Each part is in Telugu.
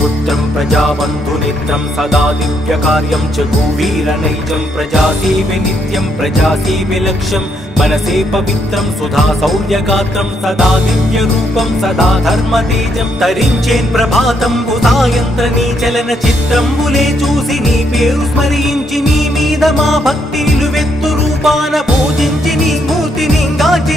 పుత్రం ప్రజాబంధునేత్రం సదా దివ్యకార్యం చ భూవీరనైజం ప్రజాసేవి నిత్యం ప్రజాసేవి లక్ష్యం. మనసే పవిత్రం సుధా శౌర్యగాత్రం సదా దివ్య రూపం సదా ధర్మతేజం తరించేన్ ప్రభాతంబు సాయంత్ర నీ చలన చిత్రంబులే చూసి నీ పేరు స్మరించి నీ మీద మా భక్తి నిలువెత్తు రూపాన పూజించి నీ మూర్తిని గాచి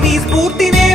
నీ స్ఫూర్తినే పంచి నీ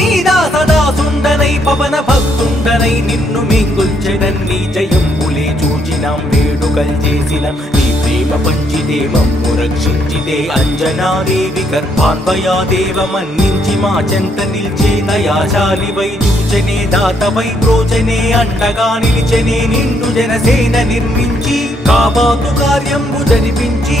దాసదాసుండనై పవన భక్తుండనై నిన్ను మింగుల్చెదన్ని జయంబులే చూచినాం వేడుకల్ చేసినాం. నీ ప్రేమ పంచితే మమ్ము రక్షించితే అంజనాదేవి గర్భాన్వయా దేవమన్నించి మా చెంత నిల్చే దయాశాలి వై చూచనే దాతవై ప్రోచనే అంటగా నిలిచనే నిన్ను జనసేన నిర్మించి కాబాతు కార్యంబు జరిపించి.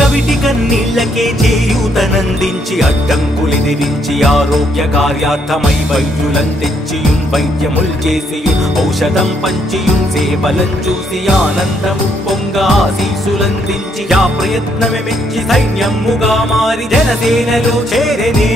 కవిటి కన్నీళ్ళకే చేయూతనందించి అడ్డంకులెదిరించి ఆరోగ్య కార్యార్థమై వైద్యులం తెచ్చియుం వైద్యముల్ చేసియుం ఔషధం పంచియుం సేవలం చూసి ఆనందము పొంగ ఆశీసులందించి ఆ ప్రయత్నమే మెచ్చి సైన్యముగా మారి జనసేనలో చేరనే.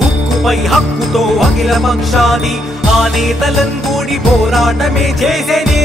హక్కుపై హక్కుతో అఖిల పక్షాది ఆ నేతలను కూడి పోరాటమే చేసేనే.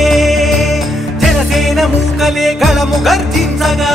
జనసేన మూకలే గళము గర్జించగా.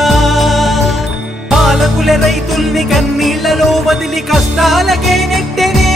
పాలకుల రైతుల్ని కన్నీళ్ళలో వదిలి కష్టాలకే నెట్టెనే.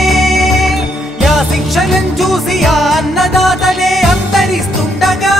యా శిక్షలను చూసి ఆ అన్నదాతలే అంతరిస్తుండగా.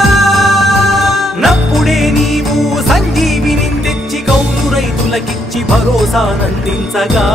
నప్పుడే నీవు సంజీవిని తెచ్చి కౌలు రైతులకిచ్చి భరోసానందించగా.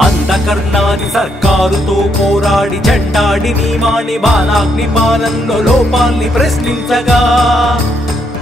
అంధకర్ణాది సర్కారుతో పోరాడి చెండాడి నీమాని బాలాగ్ని పాలనలో లోపాల్ని ప్రశ్నించగా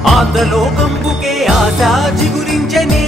ఆంధ్రలోకంబుకే ఆశ గురించనే.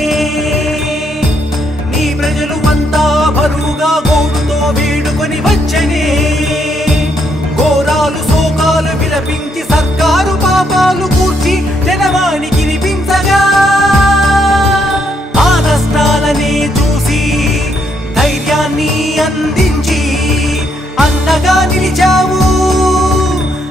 నీ ప్రజలు అంతా బరువుగా గోడుతో వేడుకొని వచ్చనే. ధైర్యాన్ని అందించి అన్నగా నిలిచావు.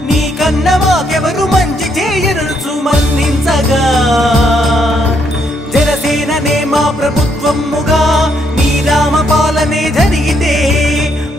నీకన్న మాకెవరు మంచి చేయరుచు మన్నించగా జనసేననే మా ప్రభుత్వముగా నీ రామ పాలనే జరిగితే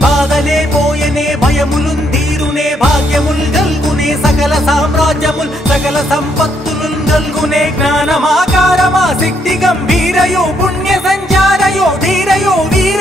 బాధలే పోయనే భయములుందీరునే భాగ్యముల్ గల్గునే సకల సామ్రాజ్యముల్ సకల సంపత్తులు గల్గునే జ్ఞానమాకారమా శక్తి గంభీరయో పుణ్య సంచారయో ధీరయో వీర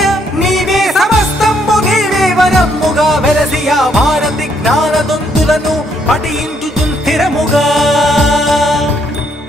జ్ఞానదొంతులను స్థిరముగా.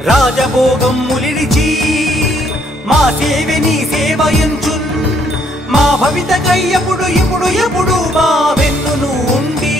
రాజభోగం ములిడిచి మా సేవె నీ సేవయంచున్ మా భవితకై ఎప్పుడు ఇప్పుడు ఎప్పుడు మా వెన్నును ఉండి.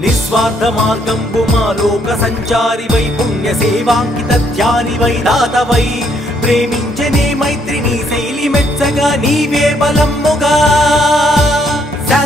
నిస్వార్థ మార్గంబు మా లోక సంచారి వై పుణ్య సేవాంకిత ధ్యాని వై దాతవై. ప్రేమించనే మైత్రిని శైలి మెచ్చగా నీవే బలమ్ముగా.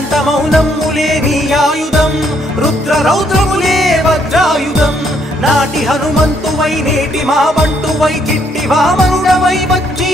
శాంత మౌనమ్ములే నీ ఆయుధం రుద్ర రౌద్రములే వజ్రాయుధం. నాటి హనుమంతువై నేటి మా బంటువై చిట్టి వామనుడవై వచ్చి.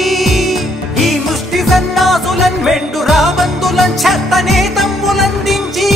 ఈ ముష్టి సన్నాసులన్ మెండు రాబందులన్ చెత్తనే తమ్ములందించి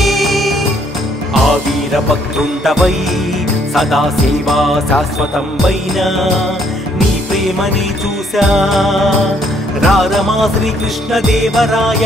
ఆ వీరభద్రుండవై సదా సేవా శాశ్వతం వైనా నీ ప్రేమని చూసా పరమా శ్రీకృష్ణ దేవరాయ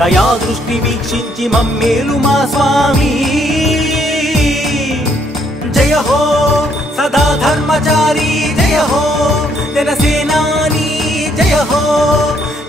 దయా దృష్టి వీక్షించి మమ్మేలు మా స్వామి. జయ హో సదా ధర్మచారి జయ హో జనసేనాని జయ హో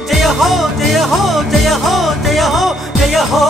జయ హో జయ హో జయ హో జయ హో జయ హో.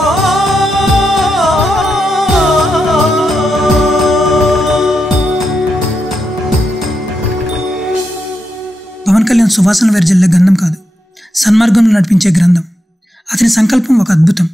పవన్ కళ్యాణ్ సువాసన వెర్జల్లే గంధం కాదు. సన్మార్గంలో నడిపించే గ్రంథం. అతని సంకల్పం ఒక అద్భుతం.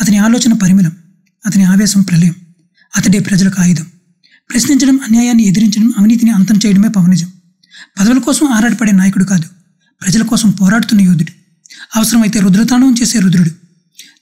అతని ఆలోచన పరిమిళం. అతని ఆవేశం ప్రళయం. అతడే ప్రజలకు ఆయుధం. ప్రశ్నించడం అన్యాయాన్ని ఎదిరించడం అవినీతిని అంతం చేయడమే పవనిజం. పదవుల కోసం ఆరాటపడే నాయకుడు కాదు. ప్రజల కోసం పోరాడుతున్న యోధుడు. అవసరమైతే రుద్రతాండవం చేసే రుద్రుడు.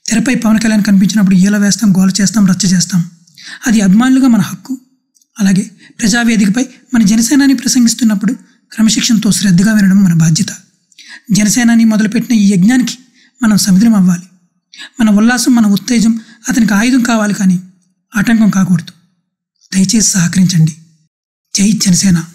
తెరపై పవన్ కళ్యాణ్ కనిపించినప్పుడు ఈల వేస్తాం గోల చేస్తాం రచ్చ చేస్తాం. అది అభిమానులుగా మన హక్కు. అలాగే ప్రజావేదికపై మన జనసేనాన్ని ప్రసంగిస్తున్నప్పుడు క్రమశిక్షణతో శ్రద్ధగా వినడం మన బాధ్యత. జనసేనాని మొదలుపెట్టిన ఈ యజ్ఞానికి మనం సముద్రం అవ్వాలి. మన ఉల్లాసం మన ఉత్తేజం అతనికి ఆయుధం కావాలి కానీ ఆటంకం కాకూడదు. దయచేసి సహకరించండి. జై జనసేన.